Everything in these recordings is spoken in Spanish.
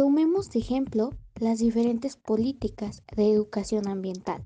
Tomemos de ejemplo las diferentes políticas de educación ambiental.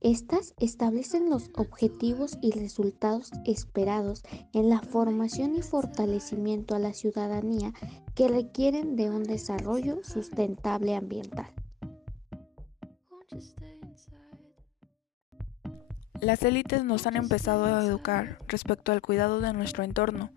Estas establecen los objetivos y resultados esperados en la formación y fortalecimiento a la ciudadanía que requieren de un desarrollo sustentable ambiental. Las élites nos han empezado a educar respecto al cuidado de nuestro entorno.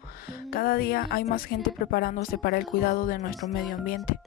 Cada día hay más gente preparándose para el cuidado de nuestro medio ambiente.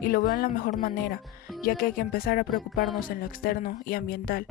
Y lo veo en la mejor manera, ya que hay que empezar a preocuparnos en lo externo y ambiental.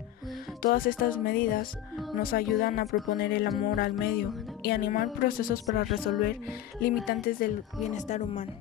Todas estas medidas nos ayudan a proponer el amor al medio y animar procesos para resolver limitantes del bienestar humano.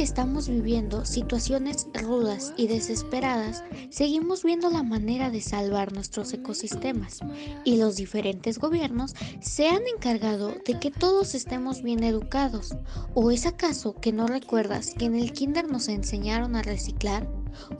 Estamos viviendo situaciones rudas y desesperadas, seguimos viendo la manera de salvar nuestros ecosistemas y los diferentes gobiernos se han encargado de que todos estemos bien educados. ¿O es acaso que no recuerdas que en el kinder nos enseñaron a reciclar?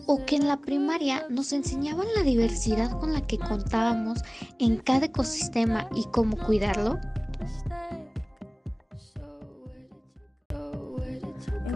¿O que en la primaria nos enseñaban la diversidad con la que contábamos en cada ecosistema y cómo cuidarlo?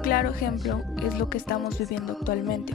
Claro ejemplo es lo que estamos viviendo actualmente.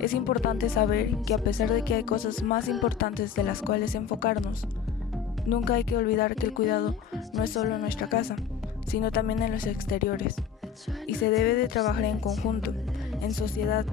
Es importante saber que a pesar de que hay cosas más importantes de las cuales enfocarnos, nunca hay que olvidar que el cuidado no es solo en nuestra casa, sino también en los exteriores. Y se debe de trabajar en conjunto, en sociedad,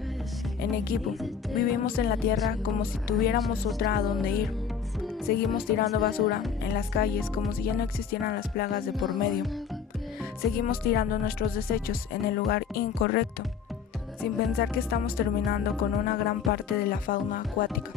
en equipo. Vivimos en la tierra como si tuviéramos otra a donde ir. Seguimos tirando basura en las calles como si ya no existieran las plagas de por medio. Seguimos tirando nuestros desechos en el lugar incorrecto, sin pensar que estamos terminando con una gran parte de la fauna acuática.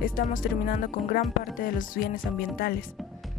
Estamos terminando con gran parte de los bienes ambientales.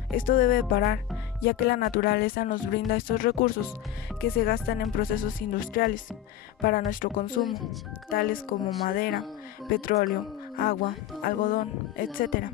Esto debe parar, ya que la naturaleza nos brinda estos recursos que se gastan en procesos industriales para nuestro consumo, tales como madera, petróleo, agua, algodón, etc.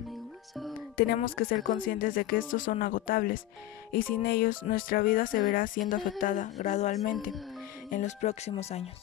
Tenemos que ser conscientes de que estos son agotables y sin ellos nuestra vida se verá siendo afectada gradualmente en los próximos años.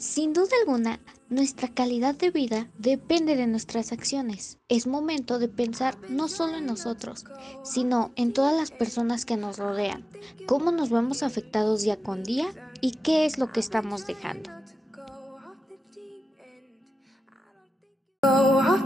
Sin duda alguna, nuestra calidad de vida depende de nuestras acciones. Es momento de pensar no solo en nosotros, sino en todas las personas que nos rodean, cómo nos vemos afectados día con día y qué es lo que estamos dejando.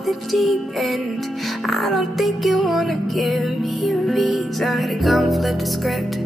The deep end. I don't think you wanna give me a reason. Had a gun, flip the script.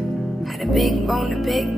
Had a big bone to pick.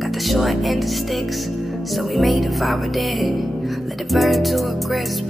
Got the short end of sticks. So we made a fire dead. Let it burn to a crisp.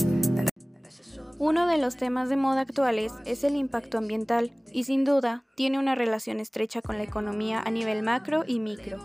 Uno de los temas de moda actuales es el impacto ambiental y sin duda tiene una relación estrecha con la economía a nivel macro y micro.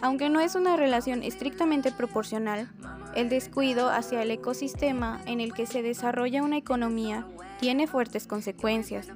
Aunque no es una relación estrictamente proporcional, el descuido hacia el ecosistema en el que se desarrolla una economía tiene fuertes consecuencias,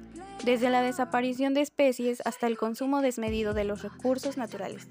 desde la desaparición de especies hasta el consumo desmedido de los recursos naturales.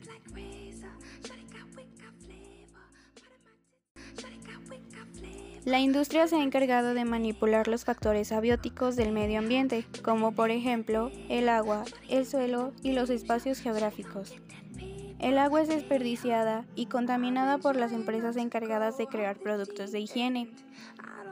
La industria se ha encargado de manipular los factores abióticos del medio ambiente, como por ejemplo el agua, el suelo y los espacios geográficos. El agua es desperdiciada y contaminada por las empresas encargadas de crear productos de higiene.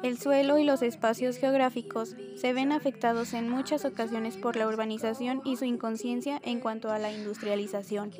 El suelo y los espacios geográficos se ven afectados en muchas ocasiones por la urbanización y su inconsciencia en cuanto a la industrialización.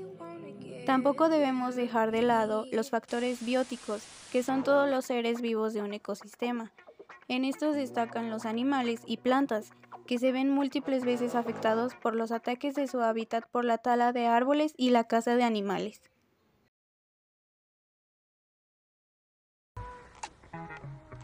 Tampoco debemos dejar de lado los factores bióticos, que son todos los seres vivos de un ecosistema. En estos destacan los animales y plantas, que se ven múltiples veces afectados por los ataques de su hábitat por la tala de árboles y la caza de animales.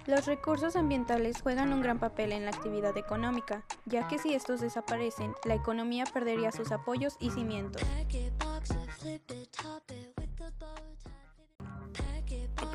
Los recursos ambientales juegan un gran papel en la actividad económica, ya que si estos desaparecen, la economía perdería sus apoyos y cimientos.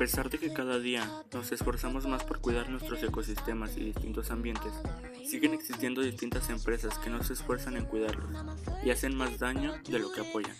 Pesar de que cada día nos esforzamos más por cuidar nuestros ecosistemas y distintos ambientes, siguen existiendo distintas empresas que no se esfuerzan en cuidarlos y hacen más daño de lo que apoyan.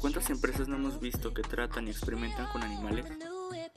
¿Cuántas empresas no hemos visto que tratan y experimentan con animales?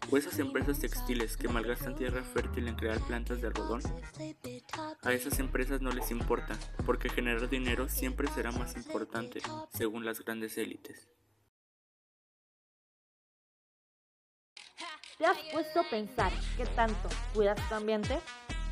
¿O esas empresas textiles que malgastan tierra fértil en crear plantas de algodón? A esas empresas no les importa, porque generar dinero siempre será más importante, según las grandes élites. ¿Te has puesto a pensar qué tanto cuidas tu ambiente?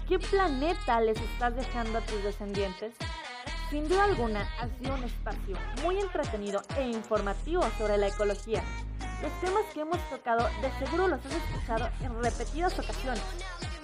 ¿Qué planeta les estás dejando a tus descendientes? Sin duda alguna, ha sido un espacio muy entretenido e informativo sobre la ecología. Los temas que hemos tocado de seguro los has escuchado en repetidas ocasiones,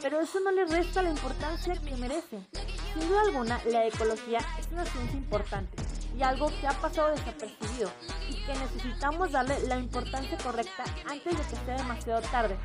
pero eso no le resta la importancia que merecen. Sin duda alguna, la ecología es una ciencia importante y algo que ha pasado desapercibido y que necesitamos darle la importancia correcta antes de que sea demasiado tarde.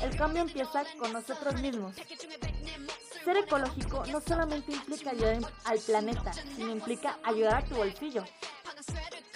El cambio empieza con nosotros mismos. Ser ecológico no solamente implica ayudar al planeta, sino implica ayudar a tu bolsillo.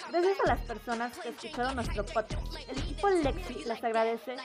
Gracias a las personas que escucharon nuestro podcast, el equipo Lexi las agradece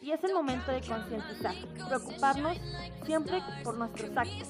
y es el momento de concientizar, preocuparnos siempre por nuestros actos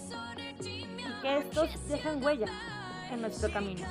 y que estos dejen huella en nuestro camino.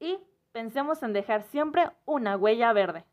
Y pensemos en dejar siempre una huella verde.